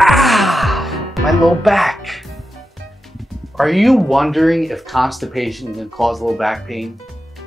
ah, my low back. Are you wondering if constipation can cause low back pain?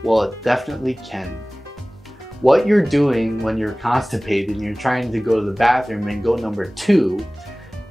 Well, it definitely can. What you're doing when you're constipated and you're trying to go to the bathroom and go number two,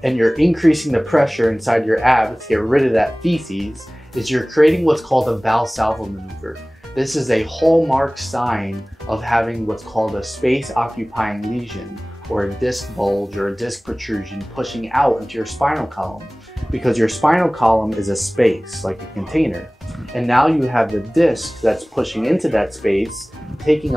and you're increasing the pressure inside your abs to get rid of that feces, is you're creating what's called a Valsalva maneuver. This is a hallmark sign of having what's called a space occupying lesion or a disc bulge or a disc protrusion pushing out into your spinal column because your spinal column is a space like a container. And now you have the disc that's pushing into that space, taking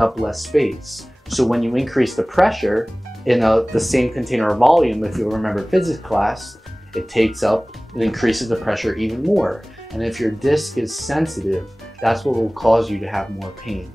up less space. So when you increase the pressure in a, the same container of volume, if you remember physics class, it takes up, it increases the pressure even more. And if your disc is sensitive, that's what will cause you to have more pain.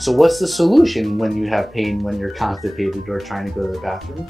So what's the solution when you have pain when you're constipated or trying to go to the bathroom?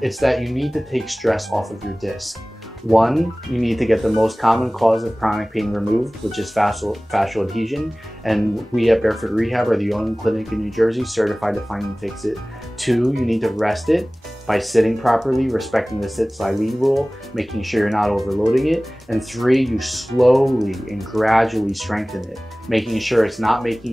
It's that you need to take stress off of your disc. One, you need to get the most common cause of chronic pain removed, which is fascial, fascial adhesion. And we at Barefoot Rehab are the only clinic in New Jersey certified to find and fix it. Two, you need to rest it by sitting properly, respecting the sit slide lead rule, making sure you're not overloading it. And three, you slowly and gradually strengthen it, making sure it's not making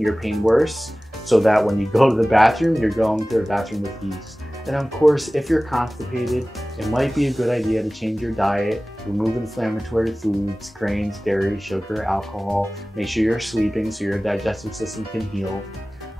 your pain worse so that when you go to the bathroom, you're going to the bathroom with ease. And of course, if you're constipated, it might be a good idea to change your diet, remove inflammatory foods, grains, dairy, sugar, alcohol, make sure you're sleeping so your digestive system can heal.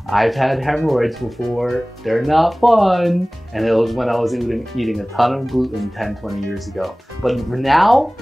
I've had hemorrhoids before, they're not fun. And it was when I was eating, eating a ton of gluten 10, 20 years ago. But now,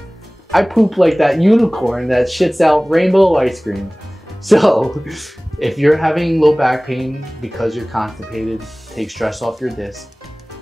I poop like that unicorn that shits out rainbow ice cream. So, if you're having low back pain because you're constipated, take stress off your disc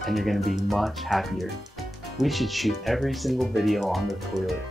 and you're gonna be much happier. We should shoot every single video on the toilet.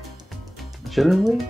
Shouldn't we?